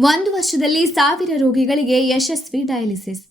ಒಂದು ವರ್ಷದಲ್ಲಿ ಸಾವಿರ ರೋಗಿಗಳಿಗೆ ಯಶಸ್ವಿ ಡಯಾಲಿಸಿಸ್.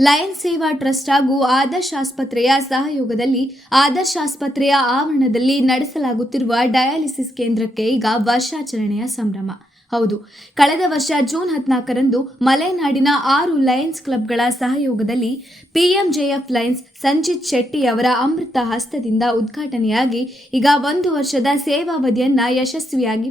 ಲಯನ್ ಸೇವಾ ಟ್ರಸ್ಟ್ ಹಾಗೂ ಆದರ್ಶ್ ಆಸ್ಪತ್ರೆಯ ಸಹಯೋಗದಲ್ಲಿ ಆದರ್ಶ್ ಆಸ್ಪತ್ರೆಯ ಆವರಣದಲ್ಲಿ ನಡೆಸಲಾಗುತ್ತಿರುವ ಡಯಾಲಿಸಿಸ್ ಕೇಂದ್ರಕ್ಕೆ ಈಗ ವರ್ಷಾಚರಣೆಯ ಸಂಭ್ರಮ. ಹೌದು. ಕಳೆದ ವರ್ಷ ಜೂನ್ ಹದಿನಾಲ್ಕರಂದು ಮಲೆನಾಡಿನ ಆರು ಲಯನ್ಸ್ ಕ್ಲಬ್ಗಳ ಸಹಯೋಗದಲ್ಲಿ ಪಿಎಂಜೆಎಫ್ ಲಯನ್ಸ್ ಸಂಜಿತ್ ಶೆಟ್ಟಿ ಅವರ ಅಮೃತ ಹಸ್ತದಿಂದ ಉದ್ಘಾಟನೆಯಾಗಿ ಈಗ ಒಂದು ವರ್ಷದ ಸೇವಾವಧಿಯನ್ನ ಯಶಸ್ವಿಯಾಗಿ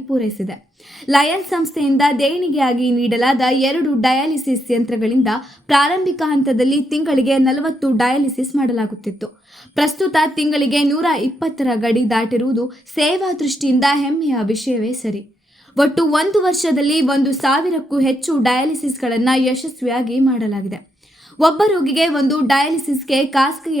ಪೂರೈಸಿದೆ. ಲಯನ್ಸ್ ಸಂಸ್ಥೆಯಿಂದ ದೇಣಿಗೆಯಾಗಿ ನೀಡಲಾದ ಎರಡು ಡಯಾಲಿಸಿಸ್ ಯಂತ್ರಗಳಿಂದ ಪ್ರಾರಂಭಿಕ ಹಂತದಲ್ಲಿ ತಿಂಗಳಿಗೆ ನಲವತ್ತು ಡಯಾಲಿಸಿಸ್ ಮಾಡಲಾಗುತ್ತಿತ್ತು. ಪ್ರಸ್ತುತ ತಿಂಗಳಿಗೆ ನೂರ ಇಪ್ಪತ್ತರ ಗಡಿ ದಾಟಿರುವುದು ಸೇವಾ ದೃಷ್ಟಿಯಿಂದ ಹೆಮ್ಮೆಯ ವಿಷಯವೇ ಸರಿ. ಒಟ್ಟು ಒಂದು ವರ್ಷದಲ್ಲಿ ಒಂದು ಸಾವಿರಕ್ಕೂ ಹೆಚ್ಚು ಡಯಾಲಿಸಿಸ್ಗಳನ್ನು ಯಶಸ್ವಿಯಾಗಿ ಮಾಡಲಾಗಿದೆ. ಒಬ್ಬ ರೋಗಿಗೆ ಒಂದು ಡಯಾಲಿಸಿಸ್ಗೆ ಖಾಸಗಿ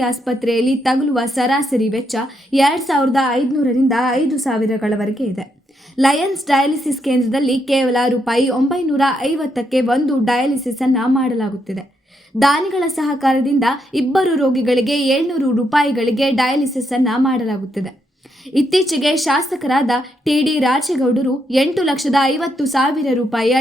ಆಸ್ಪತ್ರೆಯಲ್ಲಿ ತಗುಲುವ ಸರಾಸರಿ ವೆಚ್ಚ ಎರಡು ಸಾವಿರದ ಐದುನೂರರಿಂದ ಐದು ಸಾವಿರಗಳವರೆಗೆ ಇದೆ. ಲಯನ್ಸ್ ಡಯಾಲಿಸಿಸ್ ಕೇಂದ್ರದಲ್ಲಿ ಕೇವಲ ರೂಪಾಯಿ ಒಂಬೈನೂರ ಐವತ್ತಕ್ಕೆ ಒಂದು ಡಯಾಲಿಸಿಸ್ ಅನ್ನ ಮಾಡಲಾಗುತ್ತಿದೆ. ದಾನಿಗಳ ಸಹಕಾರದಿಂದ ಇಬ್ಬರು ರೋಗಿಗಳಿಗೆ ಏಳ್ನೂರು ರೂಪಾಯಿಗಳಿಗೆ ಡಯಾಲಿಸಿಸ್ ಅನ್ನ ಮಾಡಲಾಗುತ್ತಿದೆ. ಇತ್ತೀಚೆಗೆ ಶಾಸಕರಾದ ಟಿಡಿ ರಾಜೇಗೌಡರು ಎಂಟು ಲಕ್ಷದ ಐವತ್ತು ಸಾವಿರ ರೂಪಾಯಿಯ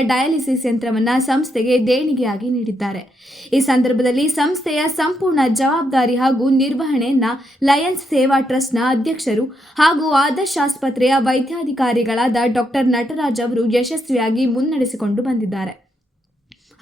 ಡಯಾಲಿಸಿಸ್ ಯಂತ್ರವನ್ನ ಸಂಸ್ಥೆಗೆ ದೇಣಿಗೆಯಾಗಿ ನೀಡಿದ್ದಾರೆ. ಈ ಸಂದರ್ಭದಲ್ಲಿ ಸಂಸ್ಥೆಯ ಸಂಪೂರ್ಣ ಜವಾಬ್ದಾರಿ ಹಾಗೂ ನಿರ್ವಹಣೆಯನ್ನ ಲಯನ್ಸ್ ಸೇವಾ ಟ್ರಸ್ಟ್ನ ಅಧ್ಯಕ್ಷರು ಹಾಗೂ ಆದರ್ಶ ಆಸ್ಪತ್ರೆಯ ವೈದ್ಯಾಧಿಕಾರಿಗಳಾದ ಡಾಕ್ಟರ್ ನಟರಾಜ್ ಅವರು ಯಶಸ್ವಿಯಾಗಿ ಮುನ್ನಡೆಸಿಕೊಂಡು ಬಂದಿದ್ದಾರೆ.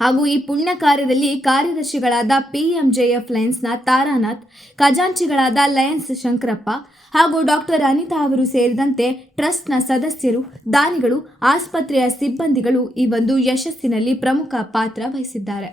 ಹಾಗೂ ಈ ಪುಣ್ಯ ಕಾರ್ಯದಲ್ಲಿ ಕಾರ್ಯದರ್ಶಿಗಳಾದ ಪಿಎಂಜೆಎಫ್ ಲಯನ್ಸ್ನ ತಾರಾನಾಥ್ ಖಜಾಂಚಿಗಳಾದ ಲಯನ್ಸ್ ಶಂಕರಪ್ಪ ಹಾಗೂ ಡಾಕ್ಟರ್ ಅನಿತಾ ಅವರು ಸೇರಿದಂತೆ ಟ್ರಸ್ಟ್ನ ಸದಸ್ಯರು ದಾನಿಗಳು ಆಸ್ಪತ್ರೆಯ ಸಿಬ್ಬಂದಿಗಳು ಈ ಒಂದು ಯಶಸ್ಸಿನಲ್ಲಿ ಪ್ರಮುಖ ಪಾತ್ರ ವಹಿಸಿದ್ದಾರೆ.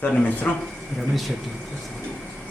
ಸರ್ ನಿಮ್ಮ ಹೆಸರು? ರಮೇಶ್ ಶೆಟ್ಟಿ.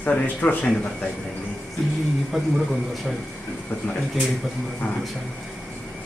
ಸರ್. ಎಷ್ಟು ವರ್ಷದಿಂದ ಬರ್ತಾ ಇದ್ದಾರೆ ಇಲ್ಲಿ? ಇಲ್ಲಿ ಇಪ್ಪತ್ತ್ಮೂರಕ್ಕೆ ಒಂದು ವರ್ಷ ಆಗಿದೆ ಇಪ್ಪತ್ತ್ಮೂರು ಇಪ್ಪತ್ತ್ಮೂರಕ್ಕೆ ಒಂದು ವರ್ಷ ಆಯಿತು.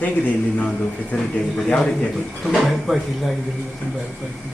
ಹೇಗಿದೆ ಇಲ್ಲಿ ಒಂದು ಫೆಸಿಲಿಟಿ ಆಗಿರ್ಬೋದು? ಯಾವ ರೀತಿಯಾಗಿ ತುಂಬ ಹೆಲ್ಪ್ ಆಯ್ತು. ಇಲ್ಲ ಆಗಿದ್ದರಿಂದ ತುಂಬ ಹೆಲ್ಪ್ ಆಯ್ತು.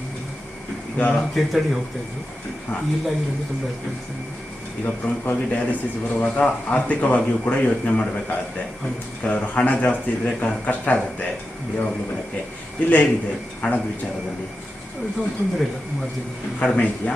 ಈಗ ತೀರ್ಥಹಳ್ಳಿ ಹೋಗ್ತಾ ಇದ್ರು. ಹಾಂ. ಇಲ್ಲ ಆಗಿರೋದು ತುಂಬ ಹೆಲ್ಪ್ ಆಯ್ತು. ಈಗ ಪ್ರಮುಖವಾಗಿ ಡಯಾಲಿಸಿಸ್ ಬರುವಾಗ ಆರ್ಥಿಕವಾಗಿಯೂ ಕೂಡ ಯೋಚನೆ ಮಾಡಬೇಕಾಗತ್ತೆ. ಕೆಲವರು ಹಣ ಜಾಸ್ತಿ ಇದ್ರೆ ಕಷ್ಟ ಆಗುತ್ತೆ ಯಾವಾಗಲೂ ಬರೋಕ್ಕೆ. ಇಲ್ಲ ಹೇಗಿದೆ ಹಣದ ವಿಚಾರದಲ್ಲಿ? ತೊಂದರೆ ಇಲ್ಲ ಮಾರ್ಜಿನ್. ಕಡಿಮೆ ಇದೆಯಾ?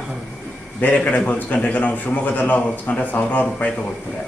ಬೇರೆ ಕಡೆ ಹೋಲಿಸ್ಕೊಂಡ್ರೆ ಈಗ ನಾವು ಶಿವಮೊಗ್ಗದೆಲ್ಲ ಹೋಲಿಸ್ಕೊಂಡ್ರೆ ಸಾವಿರಾರು ರೂಪಾಯಿ ತಗೊಳ್ತಾರೆ.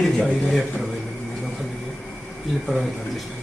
ಇಲ್ಲಿ? ಪರವಾಗಿಲ್ಲ. ಇಲ್ಲಿ ಪರವಾಗಿಲ್ಲ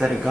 ಸರ್ ಈಗ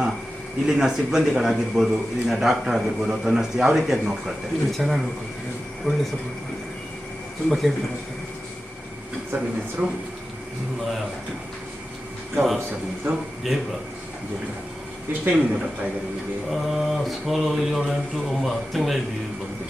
ಇಲ್ಲಿನ ಸಿಬ್ಬಂದಿಗಳಾಗಿರ್ಬೋದು ಇಲ್ಲಿನ ಡಾಕ್ಟರ್ ಆಗಿರ್ಬೋದು ಅಥವಾ ನರ್ಸ್ ಯಾವ ರೀತಿಯಾಗಿ ನೋಡ್ಕೊಳ್ತಾರೆ? ಇಲ್ಲಿ ಚೆನ್ನಾಗಿ ನೋಡ್ಕೊಳ್ತಾರೆ. ಒಳ್ಳೆ ಸಪೋರ್ಟ್ ಮಾಡ್ತಾರೆ. ತುಂಬ ಕೇರ್ ಮಾಡ್ತಾರೆ. ಸರ್ ನಿಮ್ಮ ಹೆಸರು? ಯಾವ ಊರು ಸರ್ ನಿಮ್ಮದು? ಜಯಪುರ ಎಷ್ಟು ಟೈಮಿಂದ ಬರ್ತಾ ಇದ್ದಾರೆ ನಿಮಗೆ? ಸುಮಾರು ಏಳು ಎಂಟು ಒಂಬತ್ತು ತಿಂಗಳಿದ್ದೀವಿ ಬಂದು.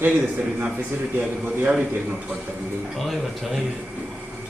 ಹೇಗಿದೆ ಸರ್ ಇದನ್ನ ಫೆಸಿಲಿಟಿ ಆಗಿರ್ಬೋದು ಯಾವ ರೀತಿಯಾಗಿ ನೋಡ್ಕೊಳ್ತಾರೆ ಇಲ್ಲಿ ಪರವಾಗಿಲ್ಲ ಚೆನ್ನಾಗಿದೆ.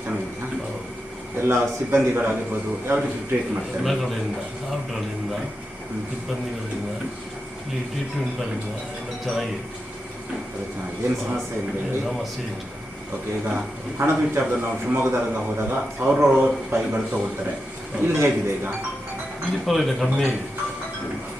ಚೆನ್ನಾಗಿದೆಯಾ ಹೌದು. ಎಲ್ಲ ಸಿಬ್ಬಂದಿಗಳಾಗಿರ್ಬೋದು ಯಾವ ರೀತಿ ಟ್ರೀಟ್ ಎಲ್ಲ ಮಾಡ್ತಾರೆ. ಕಡೆಯಿಂದ ಡಾಕ್ಟರ್ಗಳಿಂದ ಹ್ಮ್. ಸಿಬ್ಬಂದಿಗಳಿಂದ ಇಲ್ಲಿ ಟ್ರೀಟ್ಮೆಂಟ್ಗಳಿಂದ ಎಲ್ಲ ಚೆನ್ನಾಗಿದೆ ಏನು ಸಮಸ್ಯೆ ಇಲ್ಲ ಸಮಸ್ಯೆ ಇಲ್ಲ. ಓಕೆ ಈಗ ಹಣದ ವಿಚಾರದಲ್ಲಿ ನಾವು ಶಿವಮೊಗ್ಗದಲ್ಲ ಹೋದಾಗ ಸಾವಿರ ರೂಪಾಯಿಗಳು ತಗೊಳ್ತಾರೆ. ಇಲ್ಲಿ ಹೇಗಿದೆ ಈಗ? ಇಲ್ಲಿ ಪರವಾಗಿಲ್ಲ ಕಮ್ಮಿ. ಇದೆ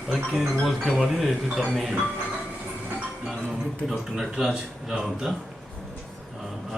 ಅದಕ್ಕೆ ಹೋಲಿಕೆ ಮಾಡಿ ಇದು ಕಮ್ಮಿ. ಇದೆ ನಾನು ಡಾಕ್ಟರ್ ನಟರಾಜ್ ರಾವ್ ಅಂತ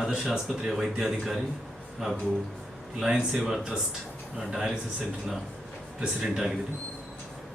ಆದರ್ಶ ಆಸ್ಪತ್ರೆಯ ವೈದ್ಯಾಧಿಕಾರಿ ಹಾಗೂ ಲಯನ್ ಸೇವಾ ಟ್ರಸ್ಟ್ ಡಯಾಲಿಸಿಸ್ ಸೆಂಟರ್ನ ಪ್ರೆಸಿಡೆಂಟ್ ಆಗಿದ್ದೀನಿ.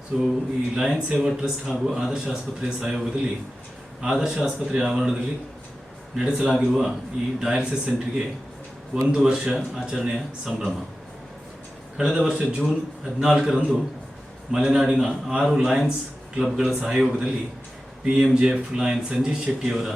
ಸೊ ಈ ಲಯನ್ಸ್ ಸೇವಾ ಟ್ರಸ್ಟ್ ಹಾಗೂ ಆದರ್ಶ ಆಸ್ಪತ್ರೆಯ ಸಹಯೋಗದಲ್ಲಿ, ಆದರ್ಶ ಆಸ್ಪತ್ರೆಯ ಆವರಣದಲ್ಲಿ ನಡೆಸಲಾಗಿರುವ ಈ ಡಯಾಲಿಸಿಸ್ ಸೆಂಟ್ರಿಗೆ ಒಂದು ವರ್ಷ ಆಚರಣೆಯ ಸಂಭ್ರಮ. ಕಳೆದ ವರ್ಷ ಜೂನ್ ಹದಿನಾಲ್ಕರಂದು ಮಲೆನಾಡಿನ ಆರು ಲಯನ್ಸ್ ಕ್ಲಬ್ಗಳ ಸಹಯೋಗದಲ್ಲಿ P M J F lion Sanjeet ಶೆಟ್ಟಿಯವರ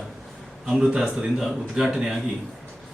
ಅಮೃತ ಹಸ್ತದಿಂದ ಉದ್ಘಾಟನೆಯಾಗಿ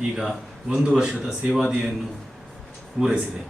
ಈಗ ಒಂದು ವರ್ಷದ ಸೇವಾದಿಯನ್ನು ಪೂರೈಸಿದೆ.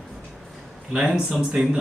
ಲಯನ್ಸ್ ಸಂಸ್ಥೆಯಿಂದ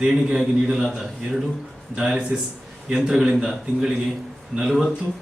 ದೇಣಿಗೆಯಾಗಿ ನೀಡಲಾದ ಎರಡು ಡಯಾಲಿಸಿಸ್ ಯಂತ್ರಗಳಿಂದ ತಿಂಗಳಿಗೆ ನಲವತ್ತು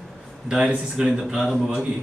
ಡಯಾಲಿಸಿಸ್ಗಳಿಂದ ಪ್ರಾರಂಭವಾಗಿ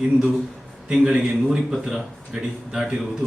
ಇಂದು ತಿಂಗಳಿಗೆ ನೂರಿಪ್ಪತ್ತರ ಗಡಿ ದಾಟಿರುವುದು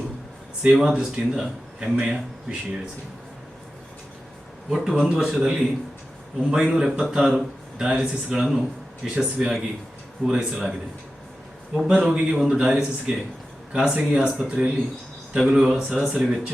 ಸೇವಾ ದೃಷ್ಟಿಯಿಂದ ಹೆಮ್ಮೆಯ ವಿಷಯ ಒಟ್ಟು ಒಂದು ವರ್ಷದಲ್ಲಿ ಒಂಬೈನೂರ ಎಪ್ಪತ್ತಾರು ಡಯಾಲಿಸಿಸ್ಗಳನ್ನು ಯಶಸ್ವಿಯಾಗಿ ಪೂರೈಸಲಾಗಿದೆ. ಒಬ್ಬ ರೋಗಿಗೆ ಒಂದು ಡಯಾಲಿಸಿಸ್ಗೆ ಖಾಸಗಿ ಆಸ್ಪತ್ರೆಯಲ್ಲಿ ತಗುಲುವ ಸರಾಸರಿ ವೆಚ್ಚ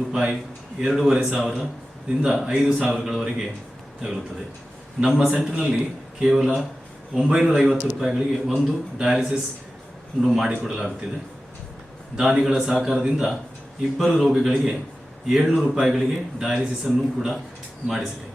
ರೂಪಾಯಿ ಎರಡೂವರೆ ಸಾವಿರದಿಂದ ಐದು ಸಾವಿರಗಳವರೆಗೆ ತಗಲುತ್ತದೆ. ನಮ್ಮ ಸೆಂಟರ್ನಲ್ಲಿ ಕೇವಲ ಒಂಬೈನೂರ ಐವತ್ತು ರೂಪಾಯಿಗಳಿಗೆ ಒಂದು ಡಯಾಲಿಸಿಸ್ ಅನ್ನು ಮಾಡಿಕೊಡಲಾಗುತ್ತಿದೆ. ದಾನಿಗಳ ಸಹಕಾರದಿಂದ ಇಬ್ಬರು ರೋಗಿಗಳಿಗೆ ಏಳ್ನೂರು ರೂಪಾಯಿಗಳಿಗೆ ಡಯಾಲಿಸಿಸ್ ಅನ್ನು ಕೂಡ ಮಾಡಿಸಿದೆ.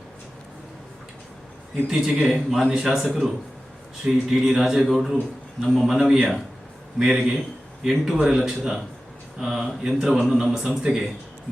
ಇತ್ತೀಚೆಗೆ ಮಾನ್ಯ ಶಾಸಕರು ಶ್ರೀ ಟಿ ಡಿ ರಾಜೇಗೌಡರು ನಮ್ಮ ಮನವಿಯ ಮೇರೆಗೆ ಎಂಟೂವರೆ ಲಕ್ಷದ ಯಂತ್ರವನ್ನು ನಮ್ಮ ಸಂಸ್ಥೆಗೆ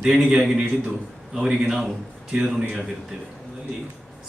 ದೇಣಿಗೆಯಾಗಿ ನೀಡಿದ್ದು ಅವರಿಗೆ ನಾವು ಚಿರಋಣಿಯಾಗಿರುತ್ತೇವೆ. ಅದರಲ್ಲಿ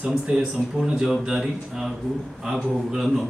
ಸಂಸ್ಥೆಯ ಸಂಪೂರ್ಣ ಜವಾಬ್ದಾರಿ ಹಾಗೂ ಆಗುಹೋಗುಗಳನ್ನು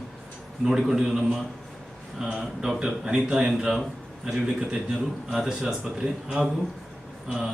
ನೋಡಿಕೊಂಡಿರುವ ನಮ್ಮ ಡಾಕ್ಟರ್ ಅನಿತಾ ಎನ್ ರಾವ್, ಆಯುರ್ವೇದಿಕ ತಜ್ಞರು, ಆದರ್ಶ ಆಸ್ಪತ್ರೆ ಹಾಗೂ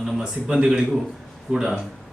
ನಮ್ಮ ಸಿಬ್ಬಂದಿಗಳಿಗೂ ಕೂಡ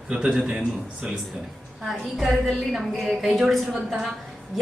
ಕೃತಜ್ಞತೆಯನ್ನು ಸಲ್ಲಿಸುತ್ತೇನೆ. ಈ ಕಾರ್ಯದಲ್ಲಿ ನಮಗೆ ಕೈಜೋಡಿಸಿರುವಂತಹ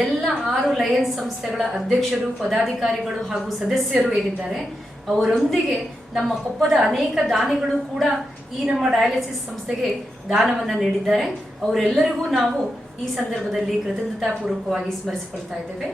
ಎಲ್ಲ ಆರು ಲಯನ್ಸ್ ಸಂಸ್ಥೆಗಳ ಅಧ್ಯಕ್ಷರು, ಪದಾಧಿಕಾರಿಗಳು ಹಾಗೂ ಸದಸ್ಯರು ಏನಿದ್ದಾರೆ ಅವರೊಂದಿಗೆ ನಮ್ಮ ಕೊಪ್ಪದ ಅನೇಕ ದಾನಿಗಳು ಕೂಡ ಈ ನಮ್ಮ ಡಯಾಲಿಸಿಸ್ ಸಂಸ್ಥೆಗೆ ದಾನವನ್ನು ನೀಡಿದ್ದಾರೆ. ಅವರೆಲ್ಲರಿಗೂ ನಾವು ಈ ಸಂದರ್ಭದಲ್ಲಿ ಕೃತಜ್ಞತಾಪೂರ್ವಕವಾಗಿ ಸ್ಮರಿಸಿಕೊಳ್ತಾ ಇದ್ದೇವೆ.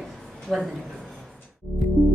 ವಂದನೆಗಳು.